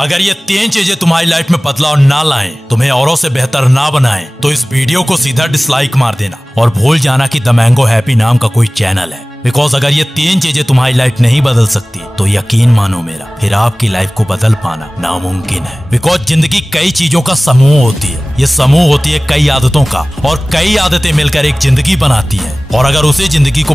अगर ये तीन चीज़ें तुम्हारी लाइफ में बदलाव ना लाएँ, तुम्हें औरों से बेहतर ना बनाएँ, तो इस वीडियो को सीधा डिसलाइक मार देना और भूल जाना कि द मैंगो हैप्पी नाम का कोई चैनल है। बिकॉज़ अगर ये तीन चीज़ें तुम्हारी लाइफ नहीं बदल सकती तो यकीन मानो मेरा, फिर आपकी लाइफ को बदल पाना नामुमकिन है। बिकॉज़ ज़िंदगी कई चीज़ों का समूह होती है। ये समूह होती है कई आदतों का, और कई आदतें मिलकर एक ज़िंदगी बनाती है। और अगर उसे ज़िंदगी को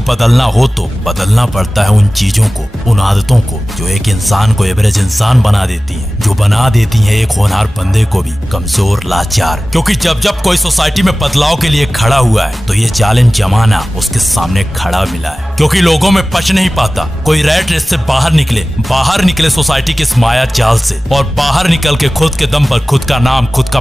बदलना हो तो बदलना पड़ता है उन चीज़ों को, उन आदतों को, जो एक इंसान को एवरेज इंसान बना देती है। जो बना देती है एक होनहार बंदे को भी, कमज़ोर, लाचार। क्योंकि जब जब कोई सोसाइटी में बदलाव के लिए खड़ा हुआ है तो ये जालिम जमाना उसके सामने खड़ा मिला है। क्योंकि लोगों में पच नहीं पाता। कोई रेड रेस से बाहर निकले बाहर निकले सोसाइटी के इस माया जाल से और बाहर निकल के खुद के दम पर खुद का नाम, खुद का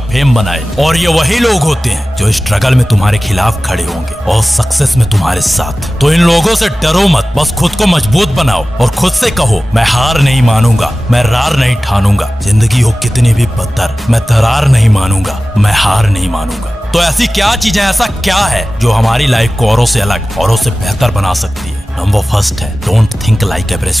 फेम बनाए। और ये वही लोग होते हैं जो स्ट्रगल में तुम्हारे खिलाफ खड़े होंगे और सक्सेस में तुम्हारे साथ। तो इन लोगों से डरो मत, बस खुद को मज़बूत बनाओ और खुद से कहो, मैं हार नहीं मानूँगा, मैं रार नहीं ठानूँगा। ज़िंदगी हो कितनी भी बदतर, मैं तरार नहीं मानूँगा, मैं हार नहीं मानूँगा। तो ऐसी क्या चीज़ें, ऐसा क्या है जो हमारी लाइफ को औरों से अलग औरों से बेहतर बना सकती है? नंबर फ़र्स्ट है। Don't think like average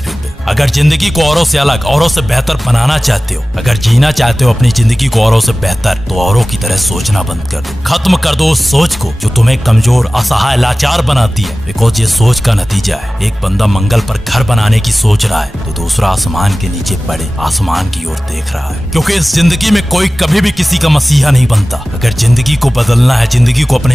people अगर ज़िंदगी को औरों से अलग, औरों से बेहतर बनाना चाहते हो, अगर जीना चाहते हो अपनी ज़िंदगी को औरों से बेहतर तो औरों की तरह सोचना बंद कर दो। खत्म कर दो उस सोच को जो तुम्हें कमज़ोर, असहाय, लाचार बनाती है। बिकॉज़ ये सोच का नतीजा है। एक बंदा मंगल पर घर बनाने की सोच रहा है तो दूसरा आसमान के नीचे पड़े, आसमान की ओर देख रहा है। क्योंकि इस ज़िंदगी में कोई कभी भी किसी का मसीहा नहीं बनता। अगर ज़िंदगी को बदलना है, ज़िंदगी को अपने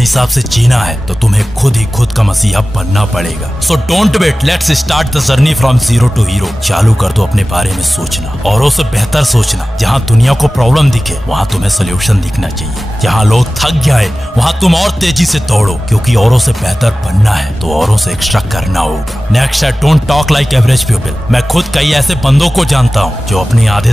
हिसाब से जीना है तो तुम्हें खुद ही खुद का मसीहा बनना पड़ेगा। So don't wait let's start the journey from zero to hero चालू कर दो अपने बारे में सोचना औरों से बेहतर सोचना। जहाँ दुनिया को प्रॉब्लम दिखे, वहाँ तुम्हें सोल्यूशन दिखना चाहिए। जहाँ लोग थक जाए, वहाँ तुम और तेज़ी से दौड़ो। क्योंकि औरों से बेहतर बनना है तो औरों से एक्स्ट्रा करना होगा। नेक्स्ट है don't talk like average people मैं खुद कई ऐसे बंदों को जानता हूँ, जो अपनी आधे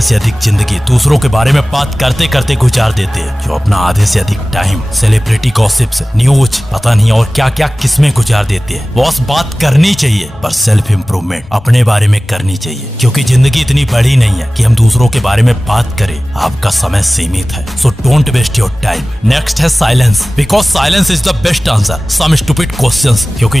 से अधिक ज़िंदगी दूसरों के बारे में बात करते करते गुजार देते हैं, जो अपना आधे से अधिक टाइम सेलिब्रिटी गॉसिप्स न्यूज़ पता नहीं और क्या क्या किस्में गुजार देते हैं। बॉस बात करनी चाहिए, पर सेल्फ इम्प्रूवमेंट अपने बारे में करनी चाहिए। क्योंकि ज़िंदगी इतनी बड़ी नहीं है कि हम दूसरों के बारे में बात करें। आपका समय सीमित है। So don't waste your time next है silence because silence is the best answer some stupid questions क्योंकि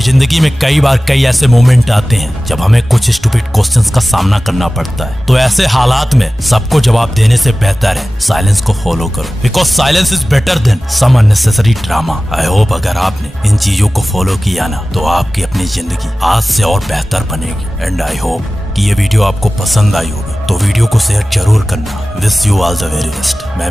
ज़िंदगी में कई बार कई ऐसे मोमेंट आते हैं, जब हमें कुछ स्टूपिड क्वेश्चंस का सामना करना पड़ता है। तो ऐसे हालात में सबको जवाब देने से बेहतर है साइलेंस को फॉलो करो। Because silence is better than some unnecessary drama I hope अगर आपने इन चीज़ों को फॉलो किया ना तो आपकी अपनी ज़िंदगी आज से और बेहतर बनेगी। एंड आई होप कि ये वीडियो आपको पसंद आई होगी। तो वीडियो को शेयर ज़रूर करना। Wish you all the very best मैं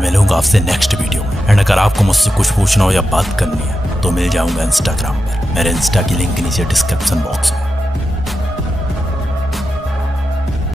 मिलूँगा आपसे नेक्स्ट वीडियो में। एंड अगर आपको मुझसे कुछ पूछना हो या बात करनी है तो मिल जाऊँगा इंस्टाग्राम पर। मेरे इंस्टा की लिंक नीचे डिस्क्रिप्शन बॉक्स में।